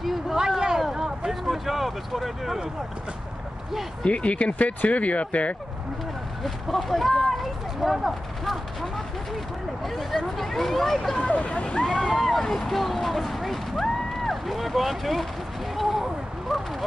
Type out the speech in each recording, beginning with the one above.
did you go? Not yet. No, It's my job. It's what I do. You, you can fit two of you up there. Oh my god. No, no, no. Come on, quickly, quickly. Oh my god. Oh my god. You want to go on too?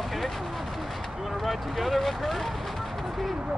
Okay. You want to ride together with her?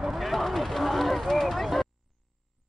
Okay.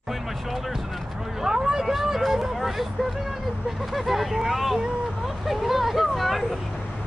Between my shoulders and then throw your leg Oh my across god, the back of there's the a horse. horse on his back. There you. Oh my god, sorry.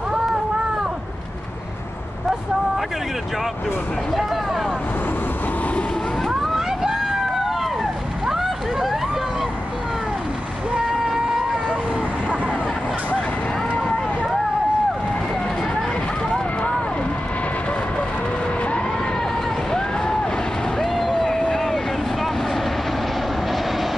Oh wow. That's so I gotta get a job doing this. Yeah. Oh my god. Oh, this is so fun. Yay. Oh my gosh. That is so fun. Now we gotta stop.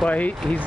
Well, he, he's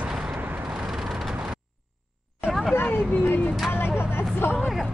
Yeah, baby. I like how that's so. Oh my god.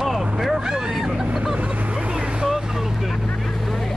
Oh, barefoot even. Wiggle your toes a little bit. It's great.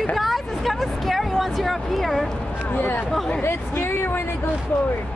You guys, it's kind of scary once you're up here. Yeah. It's scarier when it goes forward.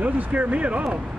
Doesn't scare me at all.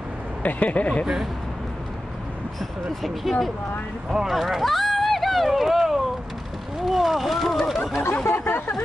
Okay. All right. Oh my god! Whoa.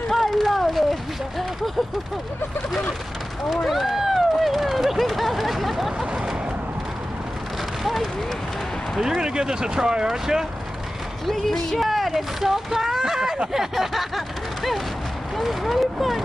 I love it. oh my god. So you're gonna give this a try, aren't you? Yeah, you should. It's so fun. this is really fun.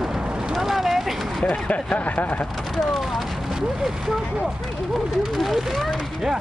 I love it. so awesome. This is so cool. Oh, you made that? Yeah.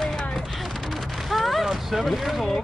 Huh? About seven years old.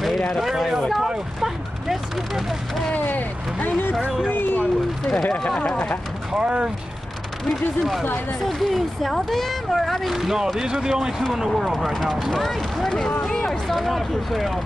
made out of Entirely out of plywood. So fun. This is Hey, I Entirely out of plywood. Carved. We just imply that. So do you sell them or I mean No, these are the only two in the world right now. So my goodness, we are so they're not lucky. for sale.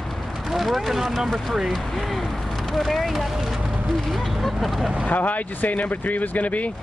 I'm working on number three. We're very lucky. How high did you say number three was going to be?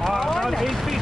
Uh, about eight feet two inches tall.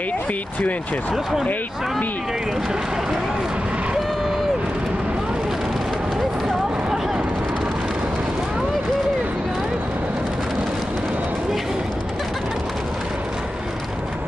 Eight feet two inches. This one Eight is feet feet. eight inches.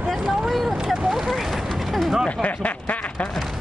There's no way to tip over. Not possible.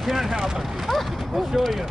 Can't happen. I'll show you.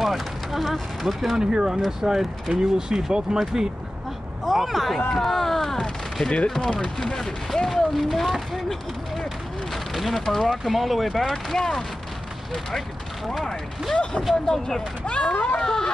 Watch. Uh-huh. Look down here on this side, and you will see both of my feet. Oh my floor. God. To do it. over, it's too heavy. It will not turn over. And then if I rock them all the way back, Yeah. like, I could cry. No, don't, don't do it. Lift it. Ah!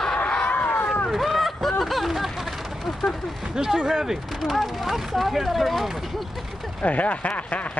It's too heavy. I'm, I'm sorry Can't that turn I over. asked.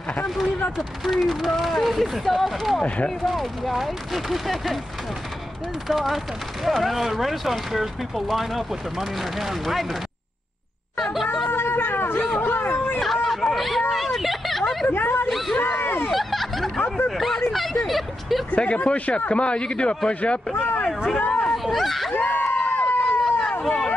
I can't believe that's a free ride. This is so cool. Free ride, you guys. this is so awesome. Yeah, you know, at Renaissance fairs, people line up with their money in their hand, waiting to Upper body strength. It's a push up. Come on, you can do a push up. You got it.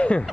Hey.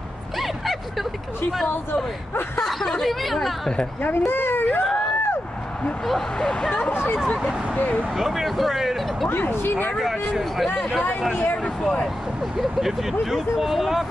She falls over. Ya viniste. she took it scared. Don't be afraid. She I never got been you. That never high in the air before. If you do fall off,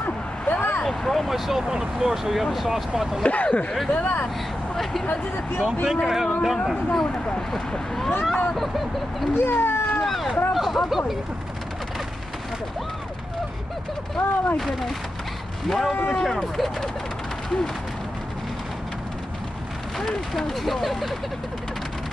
I will throw myself on the floor so you have a soft spot to land. Okay? Beba, how does it feel Don't think I haven't done that. Yeah. But I'll, I'll call you. Okay. Oh my goodness. Smile to the camera.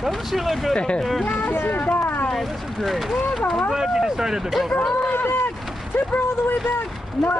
Doesn't she look good up there? Yes, she Hey, does. this is great. Yeah, I'm glad you decided to go Tip her for all the way it. back. Tip her all the way back. No. No.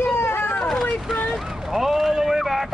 Yeah. All the way front. All the way back,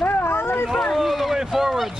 No, all the way all the way forward.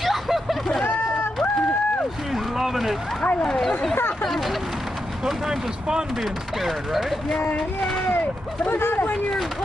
Yeah, woo. She's loving it. I love it. Sometimes it's fun being scared, right? Yeah. Yay. But not when you're holding onto a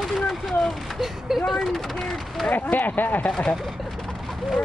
yarn haired or uh,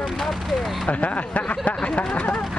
a mud hair.